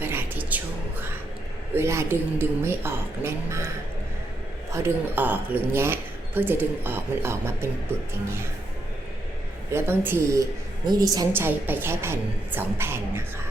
กระดาษทิชชู่ค่ะ เวลาดึงดึงไม่ออกแน่นมาก พอดึงออกหรือแงะ เพื่อจะดึงออกมันออกมาเป็นปึกอย่างเงี้ย แล้วบางทีนี่ดิฉันใช้ไปแค่แผ่นสองแผ่นนะคะ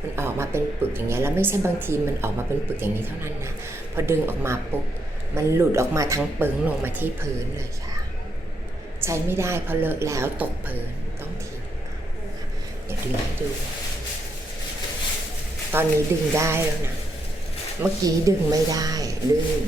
มันออกมาเป็นปึกอย่างเงี้ยแล้วไม่ใช่บางทีมันออกมาเป็นปึกอย่างนี้เท่านั้นนะ พอดึงออกมาปุ๊บมันหลุดออกมาทั้งปึงลงมาที่พื้นเลยค่ะ ใช้ไม่ได้เพราะเลอะแล้วตกพื้นต้องทิ้งเดี๋ยวดึงให้ดู ตอนนี้ดึงได้แล้วนะ เมื่อกี้ดึงไม่ได้ลื่น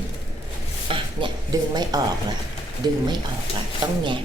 อะเนี่ยดึงไม่ออกละดึงไม่ออกละต้องแงะ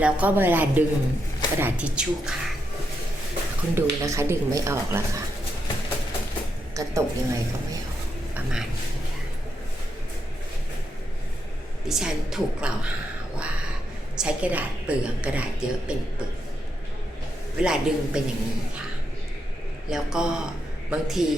แล้วก็เวลาดึงกระดาษทิชชู่ขาดคุณดูนะคะ ดึงไม่ออกแล้วค่ะ กระตุกยังไงก็ไม่ออกประมาณนี้ค่ะดิฉันถูกกล่าวหาว่าใช้กระดาษเปลืองกระดาษเยอะเป็นปึก เวลาดึงเป็นอย่างนี้ค่ะ แล้วก็บางที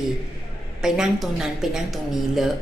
ไปนั่งตรงนั้นไปนั่งตรงนี้เลอะ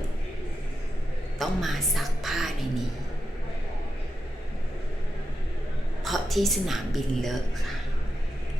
ต้องมาซักผ้าในนี้ เพราะที่สนามบินเลอะค่ะ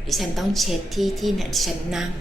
ดิฉันต้องเช็ดที่ที่ดิฉันนั่ง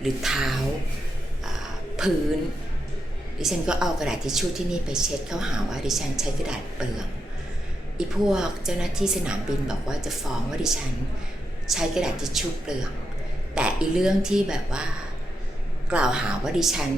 หรือเท้าพื้น ดิฉันก็เอากระดาษทิชชู่ที่นี่ไปเช็ดเขาหาว่าดิฉันใช้กระดาษเปลืองอีพวกเจ้าหน้าที่สนามบินบอกว่าจะฟ้องว่าดิฉัน ใช้กระดาษทิชชู่เปลือง แต่อีเรื่องที่แบบว่า กล่าวหาว่าดิฉัน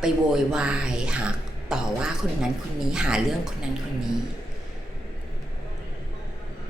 ไปโวยวายหาต่อว่าคนนั้นคนนี้หาเรื่องคนนั้นคนนี้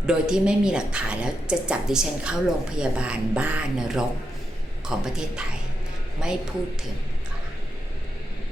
โดยที่ไม่มีหลักฐานแล้วจะจับดิฉันเข้าโรงพยาบาลบ้านนรกของประเทศไทย ไม่พูดถึง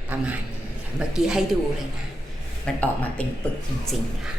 ประมาณนี้เมื่อกี้ให้ดูเลยนะ มันออกมาเป็นปึกจริงๆค่ะ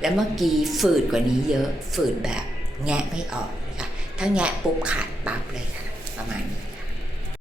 แล้วเมื่อกี้ฝืดกว่านี้เยอะฝืดแบบแงะไม่ออกค่ะ ถ้าแงะปุ๊บขาดปั๊บเลยค่ะ ประมาณนี้